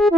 Hey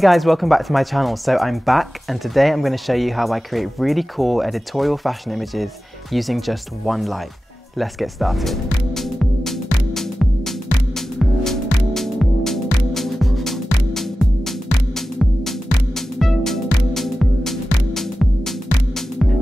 guys, welcome back to my channel. So I'm back and today I'm going to show you how I create really cool editorial fashion images using just one light. Let's get started.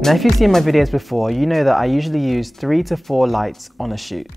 Now if you've seen my videos before, you know that I usually use three to four lights on a shoot.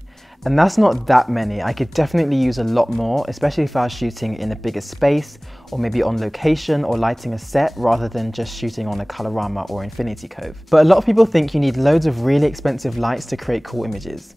And that's not that many. I could definitely use a lot more, especially if I was shooting in a bigger space or maybe on location or lighting a set rather than just shooting on a Colorama or Infinity Cove. But a lot of people think you need loads of really expensive lights to create cool images.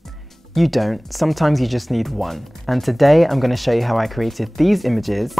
You don't, sometimes you just need one. And today I'm gonna show you how I created these images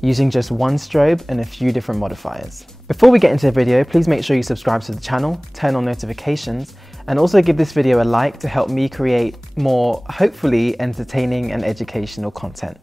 using just one strobe and a few different modifiers. Before we get into the video, please make sure you subscribe to the channel, turn on notifications, and also give this video a like to help me create more, hopefully, entertaining and educational content.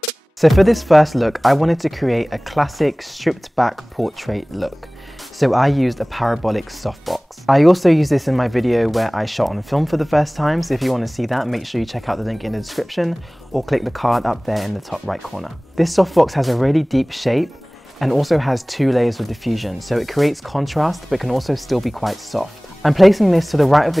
So for this first look, I wanted to create a classic stripped back portrait look. So I used a parabolic softbox. I also used this in my video where I shot on film for the first time. So if you want to see that, make sure you check out the link in the description or click the card up there in the top right corner. This softbox has a really deep shape and also has two layers of diffusion. So it creates contrast, but can also still be quite soft. I'm placing this to the right of the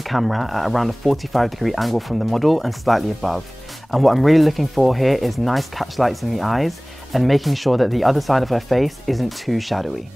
camera at around a 45 degree angle from the model and slightly above. And what I'm really looking for here is nice catch lights in the eyes and making sure that the other side of her face isn't too shadowy.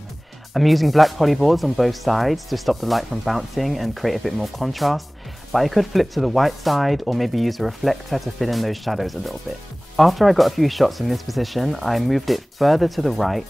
I'm using black polyboards on both sides to stop the light from bouncing and create a bit more contrast, but I could flip to the white side or maybe use a reflector to fill in those shadows a little bit. After I got a few shots in this position, I moved it further to the right,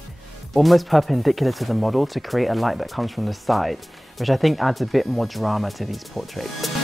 almost perpendicular to the model to create a light that comes from the side, which I think adds a bit more drama to these portraits.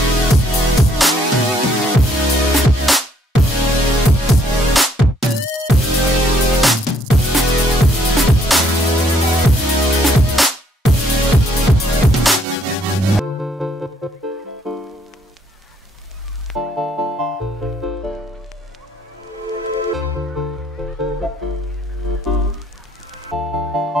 So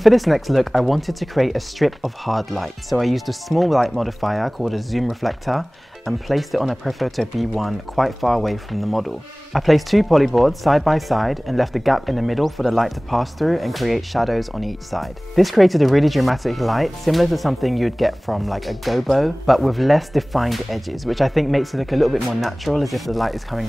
for this next look, I wanted to create a strip of hard light. So I used a small light modifier called a zoom reflector and placed it on a Profoto B1 quite far away from the model. I placed two polyboards side by side and left a gap in the middle for the light to pass through and create shadows on each side. This created a really dramatic light, similar to something you'd get from like a gobo, but with less defined edges, which I think makes it look a little bit more natural as if the light is coming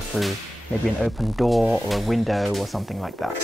through maybe an open door or a window or something like that.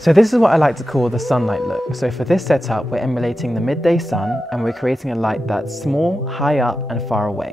So this is what I like to call the sunlight look. So for this setup, we're emulating the midday sun and we're creating a light that's small, high up and far away.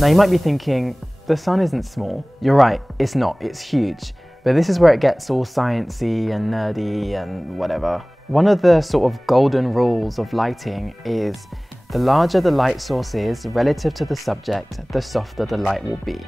Now you might be thinking, the sun isn't small. You're right, it's not, it's huge. But this is where it gets all sciencey and nerdy and whatever. One of the sort of golden rules of lighting is the larger the light source is relative to the subject, the softer the light will be.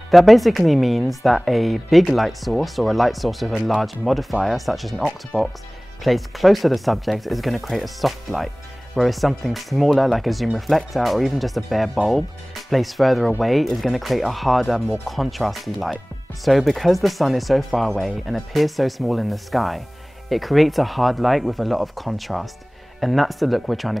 That basically means that a big light source or a light source with a large modifier such as an octabox placed closer to the subject is going to create a soft light, whereas something smaller like a zoom reflector or even just a bare bulb placed further away is going to create a harder, more contrasty light. So because the sun is so far away and appears so small in the sky, it creates a hard light with a lot of contrast, And that's the look we're trying to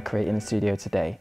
create in the studio today.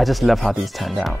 I just love how these turned out.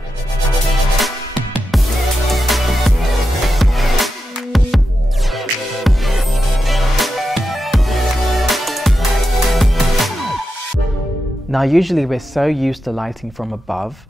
Now usually we're so used to lighting from above,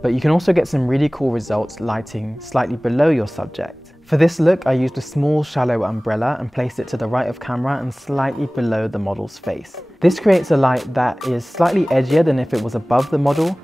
but you can also get some really cool results lighting slightly below your subject. For this look, I used a small shallow umbrella and placed it to the right of camera and slightly below the model's face. This creates a light that is slightly edgier than if it was above the model,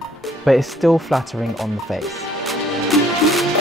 but is still flattering on the face.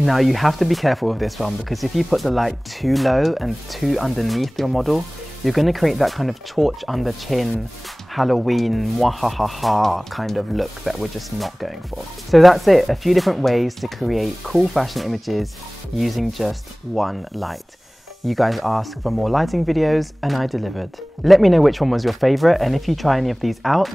Now you have to be careful with this one because if you put the light too low and too underneath your model, you're going to create that kind of torch under chin, Halloween, mwahaha kind of look that we're just not going for. So that's it, a few different ways to create cool fashion images using just one light. You guys asked for more lighting videos and I delivered. Let me know which one was your favorite and if you try any of these out,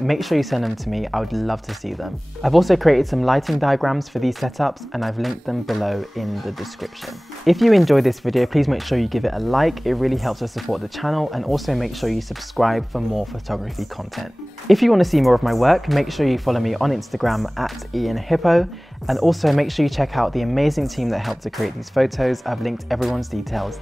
make sure you send them to me. I would love to see them. I've also created some lighting diagrams for these setups and I've linked them below in the description. If you enjoyed this video, please make sure you give it a like. It really helps us support the channel and also make sure you subscribe for more photography content. If you want to see more of my work, make sure you follow me on Instagram at Ian Hippo and also make sure you check out the amazing team that helped to create these photos. I've linked everyone's details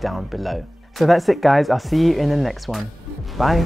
down below. So that's it guys, I'll see you in the next one. Bye!